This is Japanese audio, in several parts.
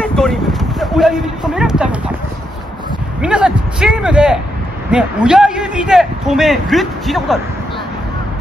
ってドリブルで親指で止めるダブルタッチ皆さんチームでね親指で止めるって聞いたことある。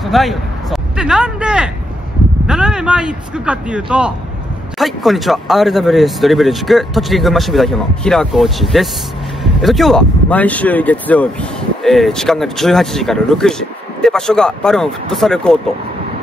そうないよね。そう。でなんで斜め前につくかっていうと。はいこんにちは。RWS ドリブル塾栃木群馬支部代表の平コーチです。えっと今日は毎週月曜日、えー時間が18時から6時。で場所がバロンフットサルコート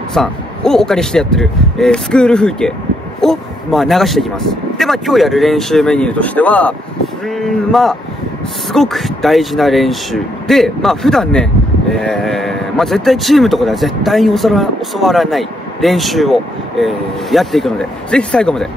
さん。をお借りしてやってる、えースクール風景を、まあ、流していきます。でまあ今日やる練習メニューとしてはうーんまあすごく大事な練習。でまあ普段ねえーまあ、絶対チームとかでは絶対に教わら教わらない練習を、えーやっていくのでぜひ最後まで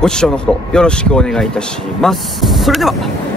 ご視聴のほどよろしくお願いいたします。それでは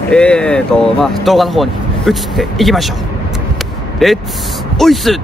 えーとまあ動画の方に移っていきましょう。レッツオイス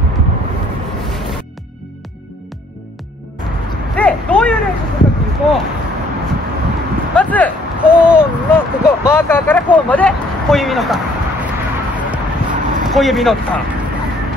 ここマーカーからコーンまで小指のターン。小指のター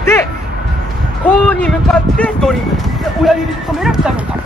ン。でコーンに向かってドリブル。で親指止めるダブルターン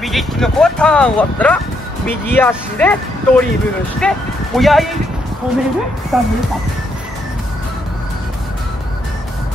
右利きの子はターン終わったら右足でドリブルして親指止めるダブルターン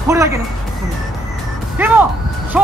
これだけです。でも超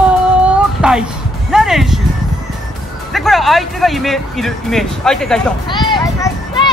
大事な練習です。でこれは相手がイメいるイメージ。相手がい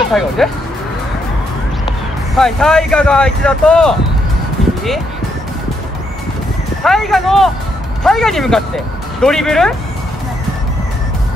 と最後にね。はいタイガが相手だと右タイガのタイガに向かってドリブル？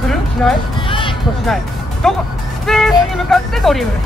する？しない？そうしない。どこ？スペースに向かってドリブル。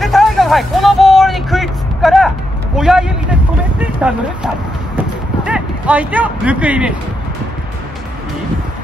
でタイガがはいこのボールに食いつくから親指で止めてダブルタッチ。で相手を抜くイメージ。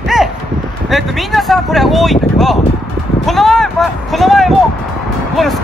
で、えっとみんなさこれ多いんだ。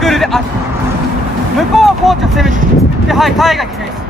クールであ向こうはコーチを攻めてるではいタイガーディフェンス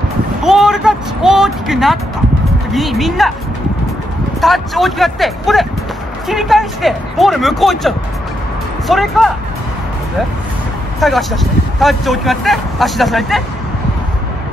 ボールタッチ大きくなった。時にみんなタッチ大きくなってここで切り返してボール向こう行っちゃう。それかタイガー足出してタッチ大きくなって足出されて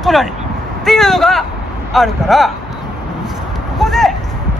取られる。っていうのがあるからここで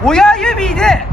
親指で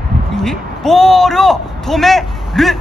いいボールを止める。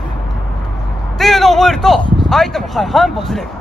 っていうのを覚えると相手もはい半歩ずれる。こ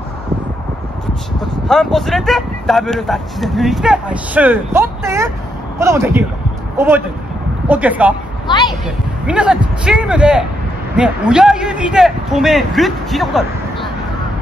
っちこっち半歩ずれてダブルタッチで抜いてはいシュートっていうこともできる覚えてる？OK ですか？はい。皆さんチームでね親指で止めるって聞いたことある？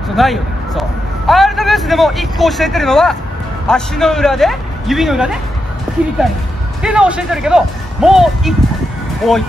そうないよね。そう。RWS でも1個教えてるのは足の裏で指の裏で切り替えるっていうのを教えてるけどもう1個。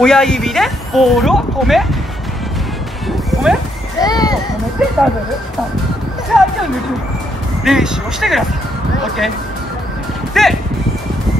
親指でボールを止めダブルタッチで相手を抜く練習をしてください OK で、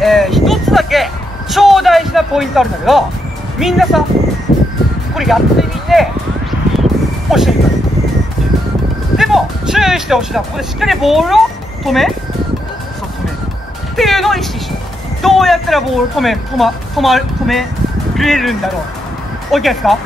えー、一つだけ超大事なポイントあるんだけどみんなさこれやってみて教えてください。でも注意してほしいのはここでしっかりボールを止めそう止める。っていうのを意識してどうやったらボール止め止ま止まる止めれるんだろう。OK ですか？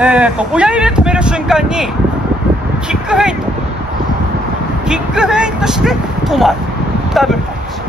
えー、と親指で止める瞬間にキックフェイント。キックフェイントして止まる。ダブルタッチ。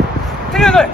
っていうので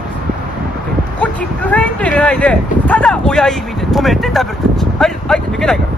これキックフェイント入れないでただ親指で止めてダブルタッチ。相手抜けないから。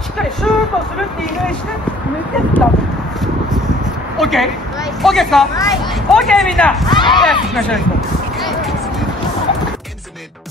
しっかりシュートするっていうイメージで止めてダブルタッチ。OK?OK、OK ですか、OK みんな、はい、行きましましょう。わあ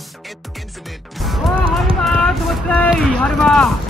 ハルマー止まってないハルマー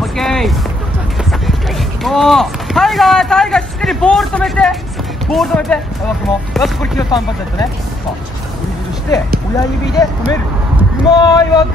オッケー。そうタイガータイガーしっかりボール止めてボール止めて。あ僕もよしこれ昨日単発だったね。さあドリブルして親指で止める。うまいわく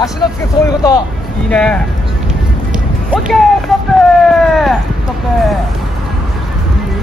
足の付けそういうこと。いいね。オッケーストップ。ストップ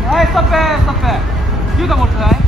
はいストップストップ。言うたボールじゃない？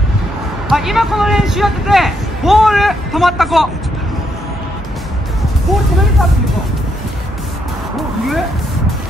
はい今この練習やっててボール止まった子。ボール止めれたっていう子おいる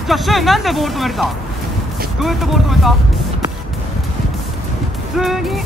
じゃあシュンなんでボール止めれたどうやってボール止めた？普通に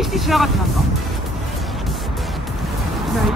意識しなかったなんかない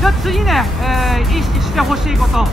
じゃあ次ね、えー意識してほしいこと。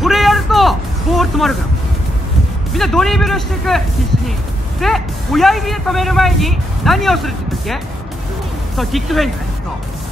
これやるとボール止まるからみんなドリブルしていく必死に。で親指で止める前に何をするって言ったっけ？そうキックフェイントね。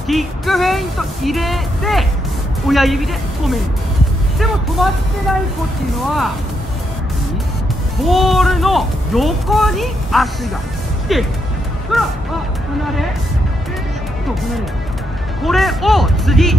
キックフェイント入れて親指で止める。でも止まってない子っていうのはボールの横に足が来てる。ほらあ離れ。そう離れこれを次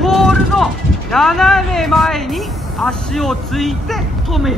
ボールの斜め前に足をついて止める。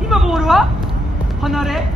今ボールは離れ。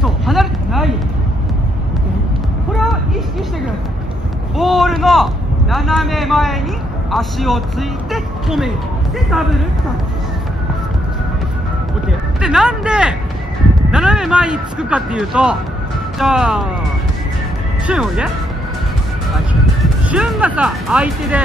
そう離れてない。よこれを意識してください。ボールの斜め前に足をついて止める。でダブルタッチ。OK でなんで斜め前につくかっていうとじゃあシュンおいでシュンがさ相手で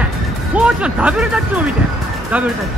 コーチのダブルタッチを見て。ダブルタッチ。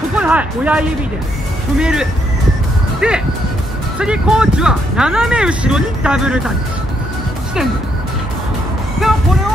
ここではい親指で止める。で次コーチは斜め後ろにダブルタッチしてんのでもこれを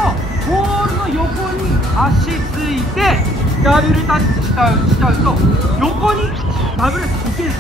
ボールの横に足ついてダブルタッチしちゃうと横にダブルタッチいける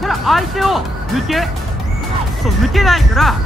ただ相手を抜けそう抜けないから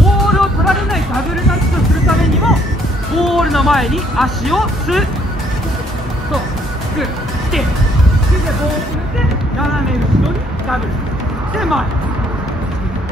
ボールを取られないダブルタッチをするためにもボールの前に足をつそうつくして手でボールを止めて斜め後ろにダブルで前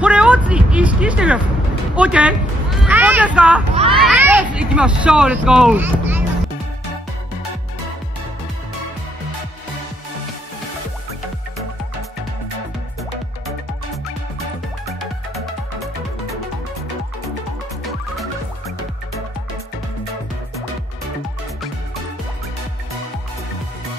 これを次意識してください。OK? OK ですか、はい、行きましょう。レッツゴー